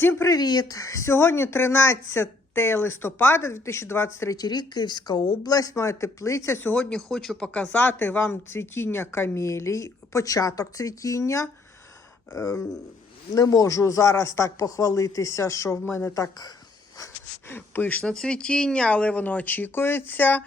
Всім привіт! Сьогодні 13 листопада 2023 рік, Київська область, моя теплиця. Сьогодні хочу показати вам цвітіння камелій, початок цвітіння. Ем, Не можу зараз так похвалитися, що в мене так пишне цвітіння, але воно очікується.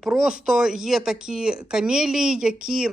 Просто є такі камелії, які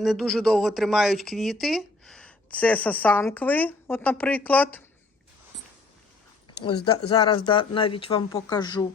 не дуже довго тримають квіти. Це сасанкви, от, наприклад. Ось да, зараз да, навіть вам покажу.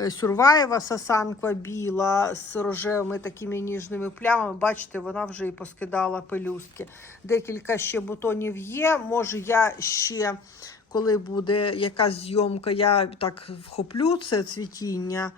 Е, Сюрваєва сасанква біла з рожевими такими ніжними плямами. Бачите, вона вже і поскидала пелюстки. Декілька ще бутонів є. Може, я ще, коли буде якась зйомка, я так вхоплю це цвітіння.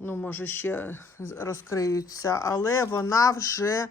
Ну, може, ще розкриються, але вона вже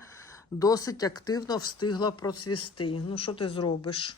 досить активно встигла процвісти. Ну, що ти зробиш?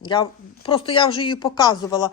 Я, просто я вже її показувала.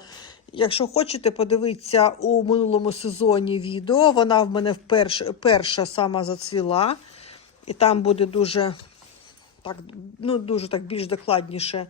Якщо хочете, подивитися у минулому сезоні відео. Вона в мене вперше, перша сама зацвіла. І там буде дуже так, ну, дуже так більш докладніше.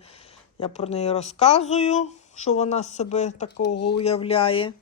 Я про неї розказую, що вона себе такого уявляє,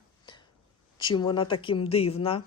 чим вона таким дивна.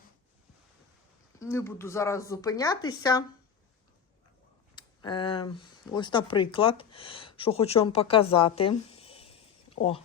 Не буду зараз зупинятися. Е, ось, наприклад, що хочу вам показати. О,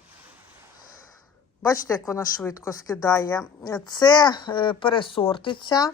бачите, як вона швидко скидає. Це е, пересортиця.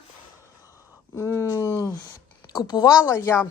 Купувала я,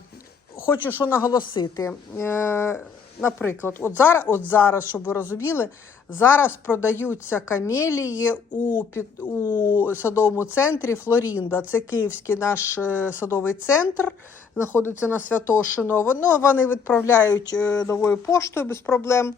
хочу що наголосити. Е, Наприклад, от зараз, от зараз, щоб ви розуміли, зараз продаються камелії у, у садовому центрі Флорінда. Це київський наш е, садовий центр, знаходиться на Святошино. Ну, вони відправляють е, новою поштою без проблем.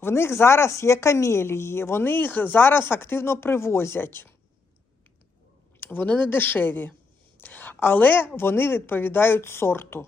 В них зараз є камелії, вони їх зараз активно привозять. Вони не дешеві, але вони відповідають сорту.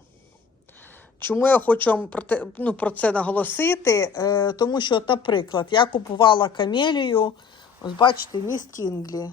Чому я хочу вам про, те, ну, про це наголосити? Е, тому що, наприклад, я купувала камелію, ось бачите, міс Тінглі.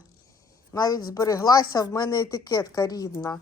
Навіть збереглася в мене етикетка рідна.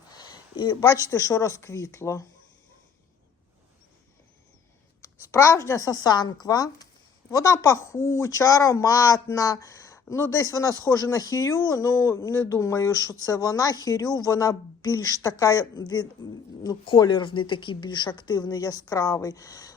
І бачите, що розквітло. Справжня сасанква. Вона пахуча, ароматна. Ну, десь вона схожа на хірю. Ну, не думаю, що це вона. Хірю, вона більш така, від- ну, колір такий більш активний, яскравий.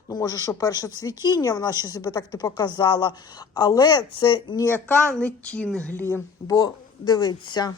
Ну, може, що перше цвітіння, вона ще себе так не показала. Але це ніяка не тінглі. Бо дивіться,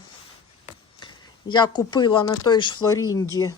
я купила на той ж Флорінді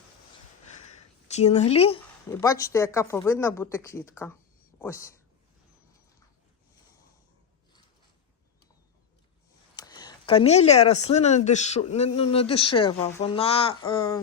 тінглі. І бачите, яка повинна бути квітка. Ось. Камелія рослина не, дешу, не, ну, не дешева. Вона, е,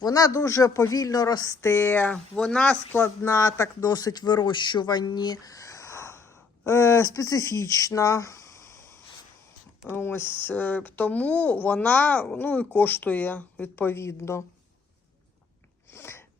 вона дуже повільно росте, вона складна, так досить в вирощуванні, е, специфічна. Ось, е, тому вона ну, і коштує відповідно.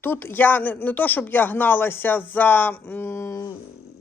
Тут я не, не то, щоб я гналася за м,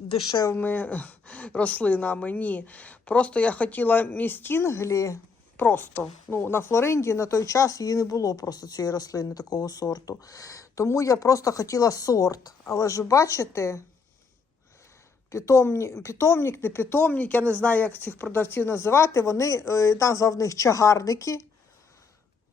дешевими рослинами, ні. Просто я хотіла містінглі просто. Ну, на Флоринді на той час її не було просто цієї рослини такого сорту. Тому я просто хотіла сорт. Але ж бачите, питомні, питомник, не питомник, я не знаю, як цих продавців називати. Вони, е, назва в них чагарники.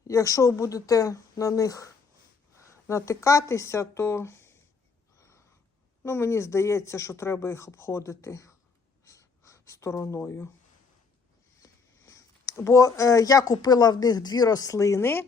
Якщо будете на них натикатися, то ну, мені здається, що треба їх обходити стороною. Бо е, я купила в них дві рослини.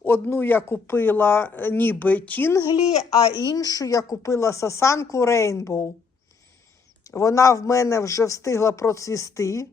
Одну я купила е, ніби тінглі, а іншу я купила сасанку Рейнбоу. Вона в мене вже встигла процвісти.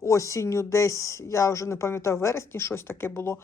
Осінню десь, я вже не пам'ятаю, вересні щось таке було.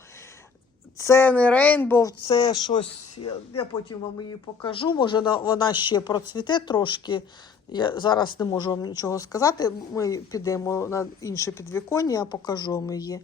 Це не рейнбов, це щось. Я, потім вам її покажу. Може, вона, ще процвіте трошки. Я зараз не можу вам нічого сказати. Ми підемо на інше підвіконня, я покажу вам її.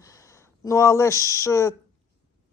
Ну, але ж е,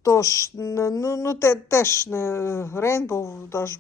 то ж, не- ну, ну те, теж не рейнбов, аж,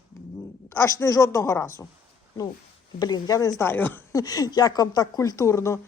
аж не жодного разу. Ну, блін, я не знаю, як вам так культурно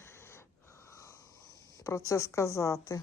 про це сказати.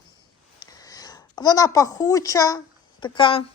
Вона пахуча, така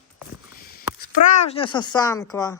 Справжня сасанква.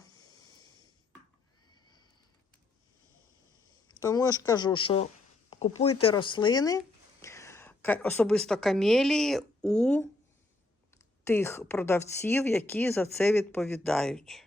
Тому я ж кажу, що купуйте рослини, особисто камелії, у тих продавців, які за це відповідають.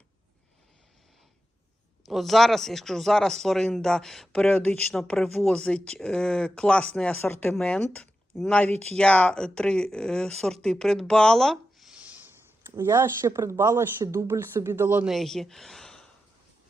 От зараз, я кажу, зараз Флоринда періодично привозить е, класний асортимент. Навіть я е, три е, сорти придбала. Я ще придбала ще дубль собі долонегі.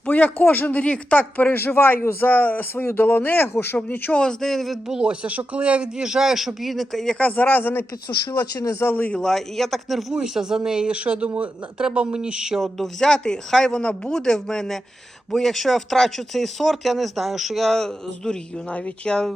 Бо я кожен рік так переживаю за свою долонегу, щоб нічого з нею не відбулося. Що коли я від'їжджаю, щоб її не- яка зараза не підсушила чи не залила. І я так нервуюся за неї, що я думаю, треба мені ще одну взяти. Хай вона буде в мене. Бо якщо я втрачу цей сорт, я не знаю, що я здурію навіть. Я...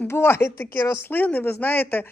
Бувають такі рослини, ви знаєте.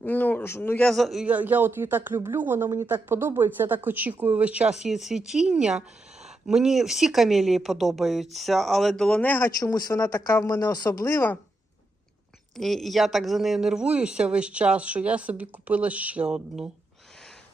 Ну, ну я, я, я от її так люблю, вона мені так подобається. Я так очікую весь час її цвітіння. Мені всі камелії подобаються, але долонега чомусь вона така в мене особлива. І я так за нею нервуюся весь час, що я собі купила ще одну.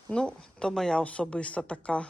Ну, то моя особиста така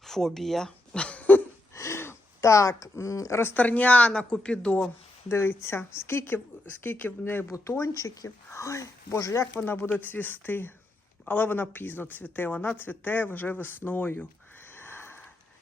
фобія. Так, м, Ростерняна Купідо. Дивіться, скільки, скільки в неї бутончиків. Ой, Боже, як вона буде цвісти. Але вона пізно цвіте, вона цвіте вже весною.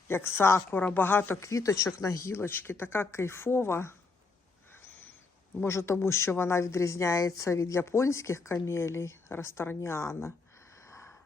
Як сакура, багато квіточок на гілочці, така кайфова. Може, тому що вона відрізняється від японських камелій Растарніана,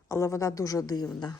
Але вона дуже дивна.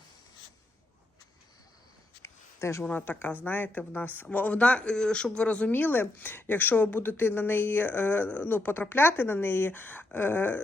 Теж вона така, знаєте, в нас. Вона, е, щоб ви розуміли, якщо ви будете на неї е, ну, потрапляти на неї, е,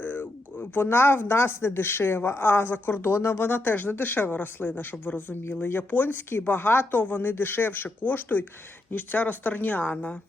вона в нас не дешева, а за кордоном вона теж не дешева рослина, щоб ви розуміли. Японські багато вони дешевше коштують, ніж ця ростерніана.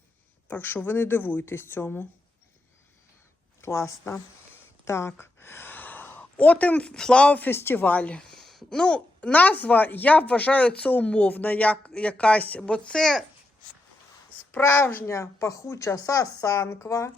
Так що ви не дивуйтесь цьому. Класно. Так. Autumn Flower Festival. Ну, назва, я вважаю, це умовна як, якась, бо це справжня пахуча сасанква.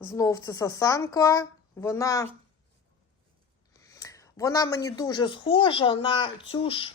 Знов це сасанква. Вона, вона мені дуже схожа на цю ж,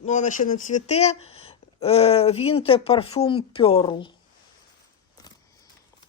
ну вона ще не цвіте, е, Winter Parfum Pearl.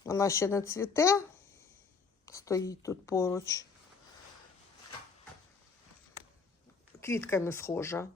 Вона ще не цвіте, стоїть тут поруч. Квітками схожа.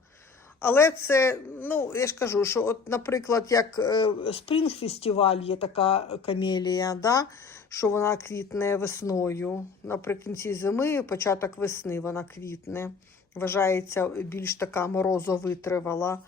Але це, ну, я ж кажу, що, от, наприклад, як е, Спрінг фестиваль є така камелія, да? що вона квітне весною. Наприкінці зими, початок весни вона квітне. Вважається більш така морозовитривала.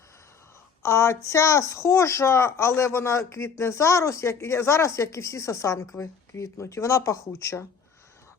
А ця схожа, але вона квітне зараз, як, зараз, як і всі сасанкви квітнуть. І вона пахуча.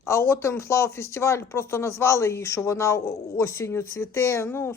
А Autumn Flower Festival просто назвали її, що вона осінню цвіте. Ну,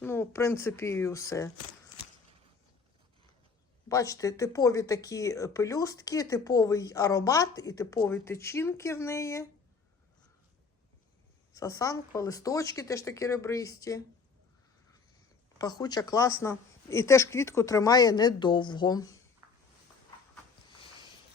ну, в принципі, і все. Бачите, типові такі пелюстки, типовий аромат і типові тичинки в неї. Сасанка, листочки теж такі ребристі. Пахуча, класна. І теж квітку тримає недовго.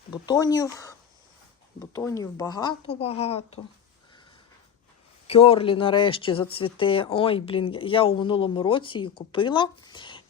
Бутонів. Бутонів багато-багато. Кьорлі нарешті зацвіте. Ой, блін, я у минулому році її купила.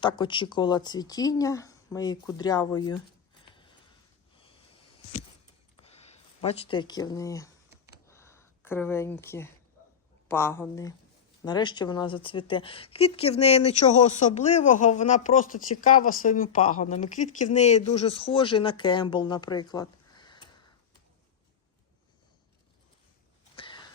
Так очікувала цвітіння моєї кудрявої. Бачите, які в неї кривенькі пагони. Нарешті вона зацвіте. Квітки в неї нічого особливого, вона просто цікава своїми пагонами. Квітки в неї дуже схожі на Кембл, наприклад.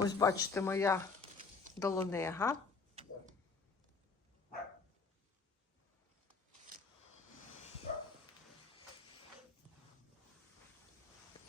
Ось бачите, моя долонега.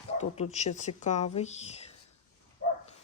Хто тут ще цікавий?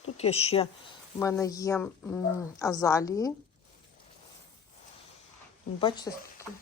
Тут я ще в мене є м, азалії. Бачите, скільки?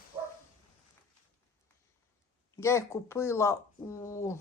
Я їх купила у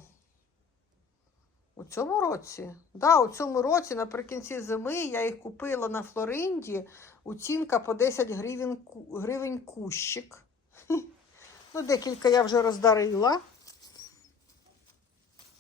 у цьому році? Да, у цьому році, наприкінці зими, я їх купила на Флоринді. Оцінка по 10 гривень, гривень кущик. Ну, декілька я вже роздарила.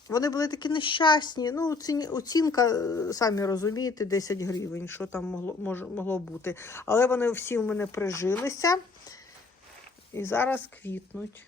Вони були такі нещасні. Ну, оцінка, е, самі розумієте, 10 гривень, що там могло, мож- могло бути. Але вони всі в мене прижилися і зараз квітнуть.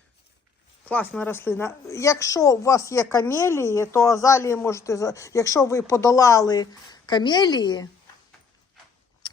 Класна рослина. Якщо у вас є камелії, то азалії можете. Якщо ви подолали камелії,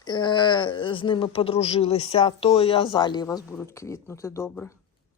е, з ними подружилися, то і азалії у вас будуть квітнути добре.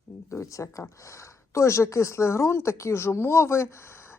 Дивіться, яка. Той же кислий ґрунт, такі ж умови.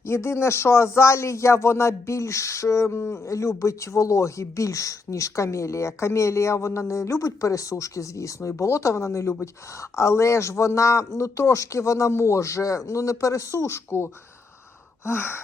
Єдине, що азалія вона більш ем, любить вологі, більш, ніж камелія. Камелія вона не любить пересушки, звісно, і болота вона не любить. Але ж вона, ну трошки вона може, ну не пересушку.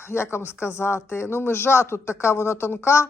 Як вам сказати? Ну, межа тут така вона тонка,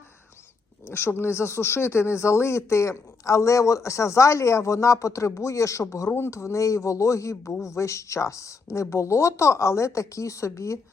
щоб не засушити, не залити. Але ця азалія вона потребує, щоб ґрунт в неї вологий був весь час. Не болото, але такий собі,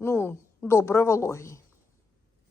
ну, добре вологий.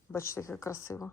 Бачите, яка красиво.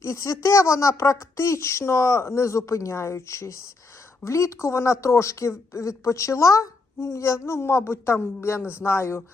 І цвіте вона практично не зупиняючись. Влітку вона трошки відпочила. Я, ну, мабуть, там, я не знаю,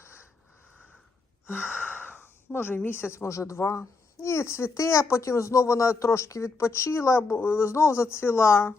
може місяць, може два. І цвіте, потім знову вона трошки відпочила, бо- знов зацвіла.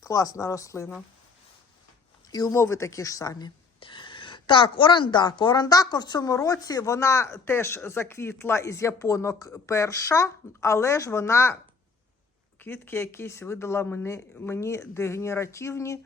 Класна рослина. І умови такі ж самі. Так, орандако. Орандако в цьому році вона теж заквітла із японок перша, але ж вона квітки якісь видала мені, мені дегенеративні.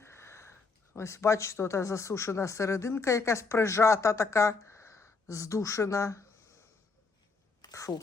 Ось, бачите, ота засушена серединка якась прижата, така здушена. Фу,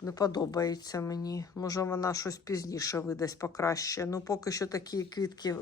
не подобається мені. Може, вона щось пізніше видасть покраще. Ну, поки що такі квітки е,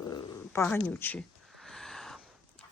поганючі.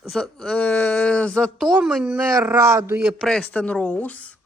За, е, зато мене радує Престон Роуз.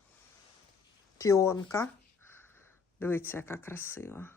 Піонка. Дивіться, яка красива.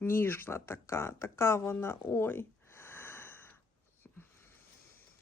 Ніжна така, така вона. Ой.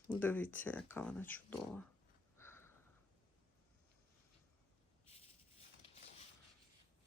Дивіться, яка вона чудова.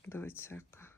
Дивіться, яка.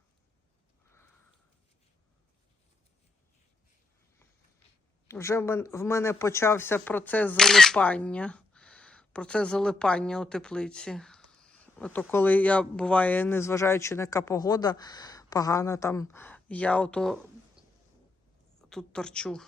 Вже в мене почався процес залипання. Процес залипання у теплиці. Ото коли я буває, незважаючи на яка погода погана, там я ото тут торчу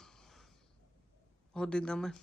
годинами.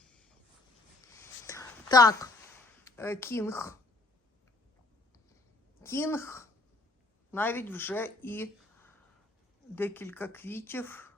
Так, е, кінг. Кінг навіть вже і декілька квітів.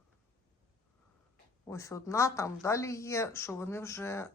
Ось одна, там далі є, що вони вже е,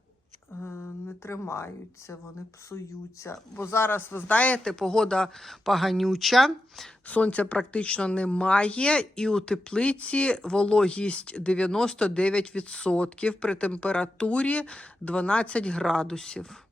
не тримаються, вони псуються. Бо зараз, ви знаєте, погода поганюча, сонця практично немає, і у теплиці вологість 99% при температурі 12 градусів.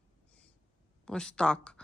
Ось так.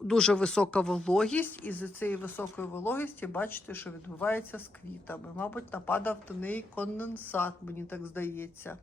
Дуже висока вологість, і з цієї високої вологості бачите, що відбувається з квітами. Мабуть, нападав до неї конденсат, мені так здається.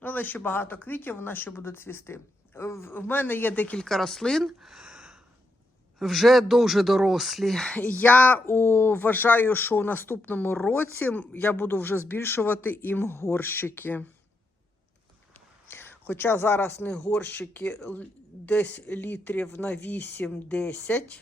Але ще багато квітів, вона ще буде цвісти. В мене є декілька рослин, вже дуже дорослі. Я вважаю, що у наступному році я буду вже збільшувати їм горщики. Хоча зараз не горщики десь літрів на 8-10.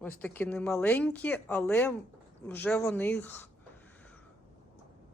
Ось такі немаленькі, але вже вони їх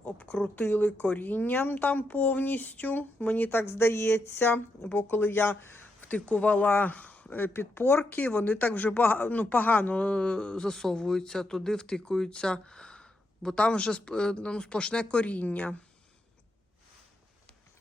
обкрутили корінням там повністю, мені так здається. Бо коли я втикувала е, підпорки, вони так вже ну, погано е, засовуються, туди втикуються, бо там вже е, ну, сплошне коріння.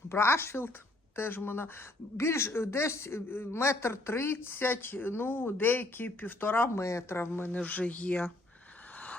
Брашфілд теж вона більш е, десь е, метр тридцять, ну, деякі півтора метра в мене вже є.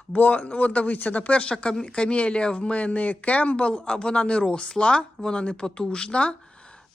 Бо ну, от дивіться, на перша кам- камелія в мене Кембл, а вона не росла, вона не потужна.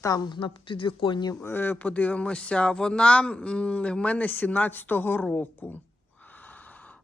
Там на підвіконні е, подивимося, вона в мене 17-го року.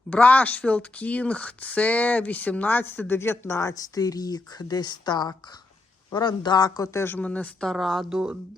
Брашфілд Кінг це 18-19 рік, десь так. Орандако теж мене стара,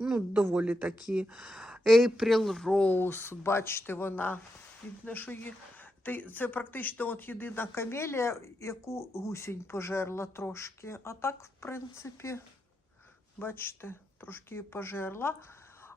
ну, доволі такі. April Rose, бачите, вона. Єдине, що є. Це практично от єдина камелія, яку гусінь пожерла трошки. А так, в принципі, бачите, трошки пожерла.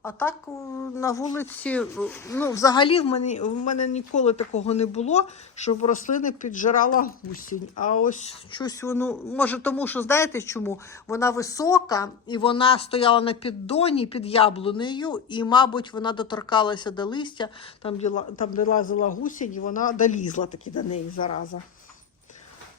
А так е, на вулиці, е, ну, взагалі в мене, в мене ніколи такого не було, щоб рослини піджирала гусінь. А ось щось воно, може, тому що знаєте чому? Вона висока і вона стояла на піддоні під яблунею, і, мабуть, вона доторкалася до листя, там, де, там, де лазила гусінь, і вона долізла таки до неї зараза.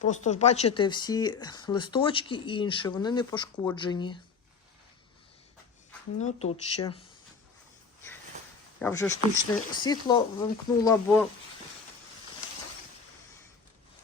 Просто ж бачите, всі листочки і інші, вони не пошкоджені. Ну, тут ще. Я вже штучне світло вимкнула, бо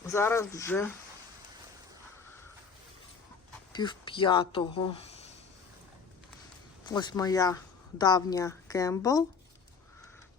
зараз вже пів п'ятого. Ось моя давня Кембл.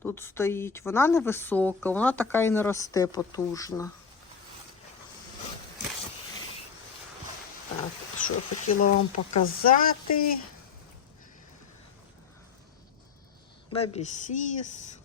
Тут стоїть. Вона невисока, вона така і не росте потужна. Так, що я хотіла вам показати. Бабісіс.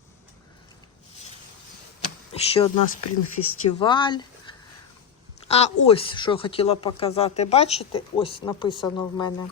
Ще одна спрінг-фестиваль. А ось що я хотіла показати. Бачите, ось написано в мене.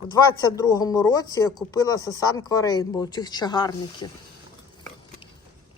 У 22-му році я купила Сасанква Рейнбоу, цих чагарників.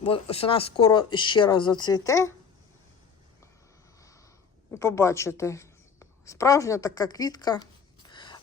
Ось вона скоро ще раз зацвіте. І побачите. Справжня така квітка.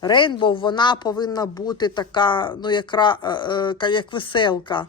Рейнбоу, вона повинна бути така, ну, як, е, е, як веселка.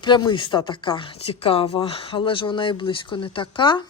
Плямиста така, цікава. Але ж вона і близько не така.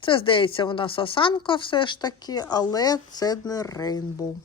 Це, здається, вона сасанка все ж таки, але це не рейнбоу.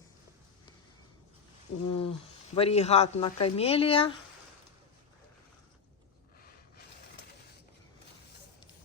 Варігатна камелія.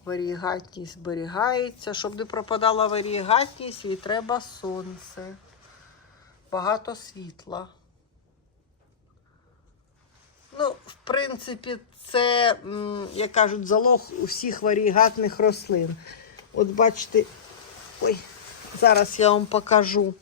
Варігатність зберігається. Щоб не пропадала варігатність, їй треба сонце. Багато світла. Ну, в принципі, це, як кажуть, залог усіх варігатних рослин. От бачите, ой, зараз я вам покажу.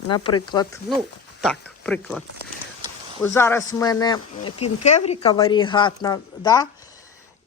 Наприклад, ну, так, приклад. Зараз в мене пінкевріка варігатна, да?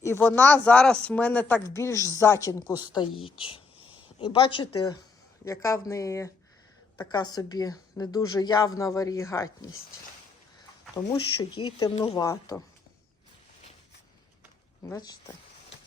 І вона зараз в мене так більш затінку стоїть. І бачите, яка в неї така собі не дуже явна варігатність. Тому що їй темнувато. Бачите?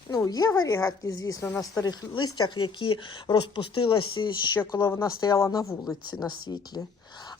Ну, є варігатність, звісно, на старих листях, які розпустилися ще коли вона стояла на вулиці на світлі.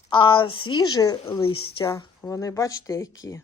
А свіжі листя, вони бачите, які.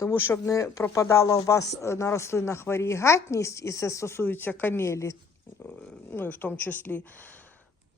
Тому щоб не пропадала у вас е, на рослинах варігатність, і це стосується камелі, е, ну і в тому числі,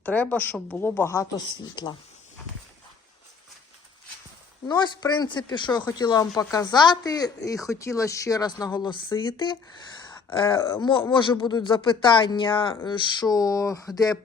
треба, щоб було багато світла. Ну, ось, в принципі, що я хотіла вам показати, і хотіла ще раз наголосити. Е, Може будуть запитання, що де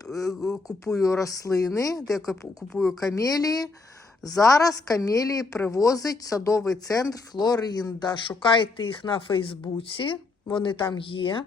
купую рослини, де купую камелії. Зараз камелії привозить садовий центр Флорінда. Шукайте їх на Фейсбуці, вони там є.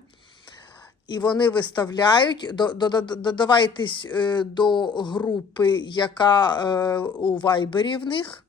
І вони виставляють, до- до- до- додавайтесь е, до групи, яка е, у Вайбері в них.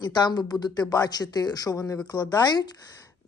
І там ви будете бачити, що вони викладають.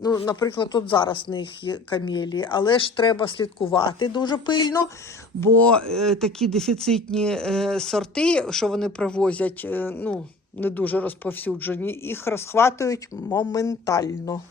Ну, наприклад, тут зараз в них є камелії, але ж треба слідкувати дуже пильно, бо е, такі дефіцитні е, сорти, що вони привозять, е, ну, не дуже розповсюджені, їх розхватують моментально.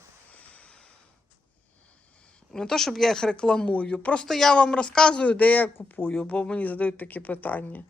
Не то, щоб я їх рекламую. Просто я вам розказую, де я купую, бо мені задають такі питання.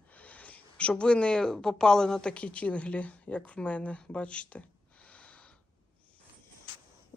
Щоб ви не попали на такі тінглі, як в мене, бачите.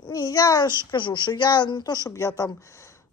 Ні, я ж кажу, що я не то, щоб я там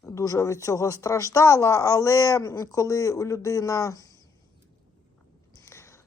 дуже від цього страждала, але коли у людина,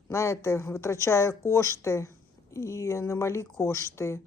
знаєте, витрачає кошти і немалі кошти,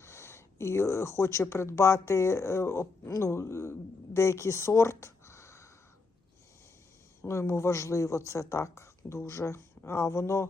і е, хоче придбати е, ну, деякий сорт, ну, йому важливо це так дуже. А воно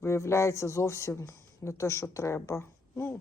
виявляється зовсім не те, що треба. Ну,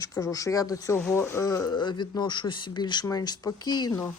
я ж кажу, що я до цього е, відношусь більш-менш спокійно,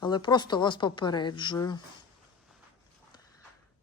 але просто вас попереджую.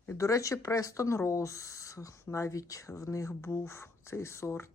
І, до речі, Престон Роуз навіть в них був цей сорт.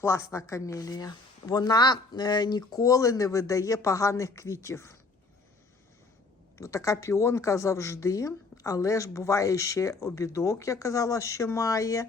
Класна камелія. Вона е, ніколи не видає поганих квітів. Ну, така піонка завжди, Але ж буває ще обідок, я казала, ще має.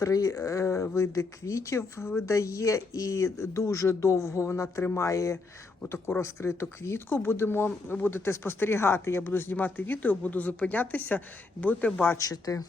Три е, види квітів видає, і дуже довго вона тримає отаку розкриту квітку. Будемо, будете спостерігати. Я буду знімати відео, буду зупинятися будете бачити.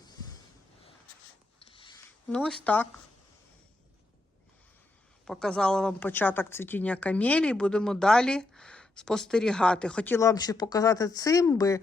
Ну, ось так. Показала вам початок цвітіння камелії, будемо далі спостерігати. Хотіла вам ще показати цимби,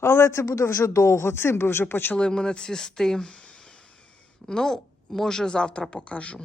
але це буде вже довго. Цимби вже почали в мене цвісти. Ну, може, завтра покажу.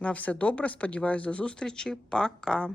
На все добре. Сподіваюсь, до зустрічі. Пока.